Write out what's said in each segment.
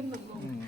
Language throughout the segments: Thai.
ขึ้นลงลงอืม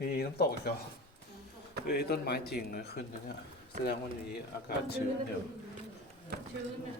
มีน้ำตกอีกเหรอเฮ้ยต้นไม้จริงเลยขึ้นนะเนี่ยแสดงวันนี้อากาศชื้นเดี๋ยวชื้นเนี่ย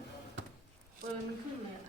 เปิดมันขึ้นเลยอะ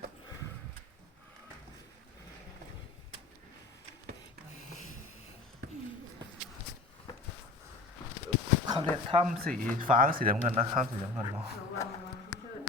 เขาเรียกถ้ำสีฟ้าหรือสีน้ำเงินนะถ้ำสีน้ำเงินเนาะระวังระวังพี่เชิด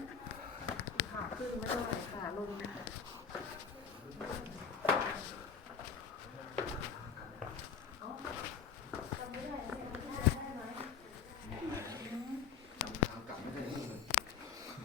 ขาขึ้นไม่เท่าไหร่ขาลง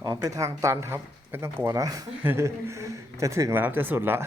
อ๋อเป็นทางตันครับ ไม่ต้องกลัวนะ จะถึงแล้วจะสุดละ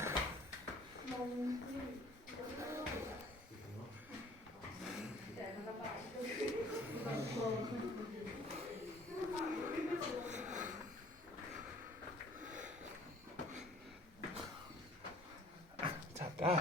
จับได้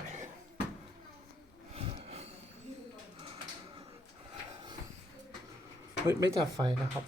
เฮ้ยไม่จับไฟนะครับ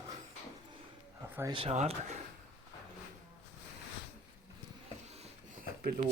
ไฟช็อตไปดู